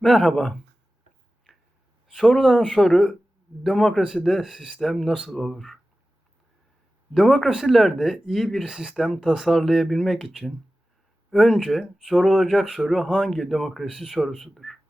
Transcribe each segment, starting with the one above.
Merhaba. Sorulan soru demokraside sistem nasıl olur? Demokrasilerde iyi bir sistem tasarlayabilmek için önce sorulacak soru hangi demokrasi sorusudur?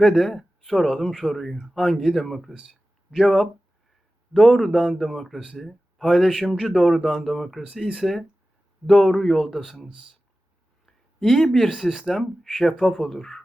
Ve de soralım soruyu. Hangi demokrasi? Cevap doğrudan demokrasi, paylaşımcı doğrudan demokrasi ise doğru yoldasınız. İyi bir sistem şeffaf olur.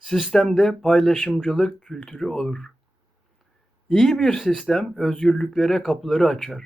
Sistemde paylaşımcılık kültürü olur. İyi bir sistem özgürlüklere kapıları açar.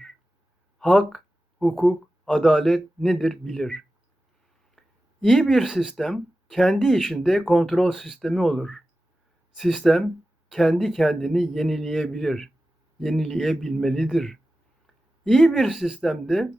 Hak, hukuk, adalet nedir bilir. İyi bir sistem kendi içinde kontrol sistemi olur. Sistem kendi kendini yenileyebilir, yenileyebilmelidir. İyi bir sistemde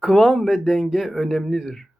kıvam ve denge önemlidir.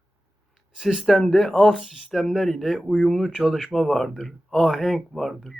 Sistemde alt sistemler ile uyumlu çalışma vardır, ahenk vardır.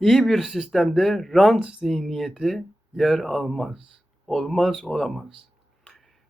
İyi bir sistemde rant zihniyeti yer almaz. Olmaz, olamaz.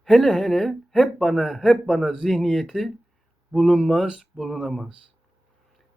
Hele hele hep bana, hep bana zihniyeti bulunmaz, bulunamaz.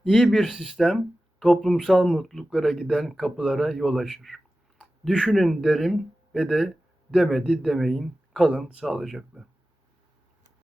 İyi bir sistem toplumsal mutluluklara giden kapılara yol açır. Düşünün derim ve de demedi demeyin. Kalın sağlıcakla.